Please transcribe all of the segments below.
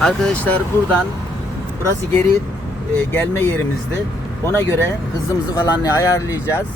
Arkadaşlar buradan burası geri e, gelme yerimizdi. Ona göre hızımızı falan ayarlayacağız.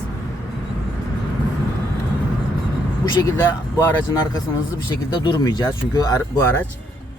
Bu şekilde bu aracın arkasında hızlı bir şekilde durmayacağız. Çünkü bu araç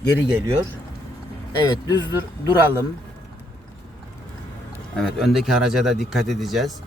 geri geliyor. Evet düz dur duralım. Evet öndeki araca da dikkat edeceğiz.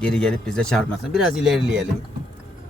Geri gelip bize çarpmasın. Biraz ilerleyelim.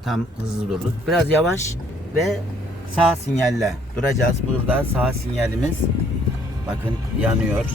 Tam hızlı durduk. Biraz yavaş ve sağ sinyalle duracağız. Burada sağ sinyalimiz bakın yanıyor.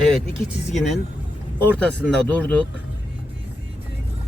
Evet iki çizginin ortasında durduk.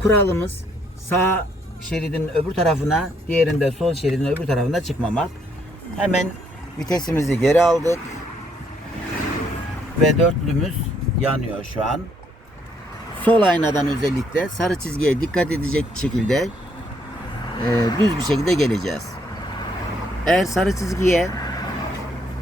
Kuralımız sağ şeridin öbür tarafına, diğerinde sol şeridin öbür tarafına çıkmamak. Hemen vitesimizi geri aldık. Ve dörtlümüz yanıyor şu an. Sol aynadan özellikle sarı çizgiye dikkat edecek şekilde e, düz bir şekilde geleceğiz. Eğer sarı çizgiye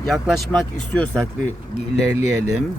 yaklaşmak istiyorsak bir ilerleyelim.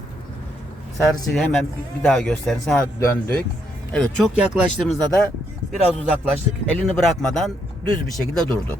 Sarı çizgi hemen bir- daha gösterin. Sağa döndük. Evet çok yaklaştığımızda da biraz uzaklaştık. Elini bırakmadan düz bir şekilde durduk.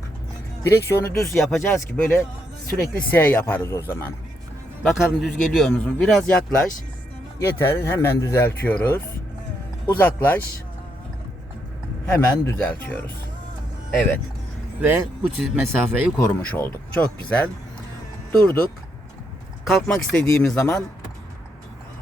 Direksiyonu düz yapacağız ki böyle sürekli S yaparız o zaman. Bakalım düz geliyor musun? Biraz yaklaş. Yeter. Hemen düzeltiyoruz. Uzaklaş. Hemen düzeltiyoruz. Evet. Ve bu mesafeyi korumuş olduk. Çok güzel. Durduk. Kalkmak istediğimiz zaman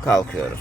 kalkıyoruz.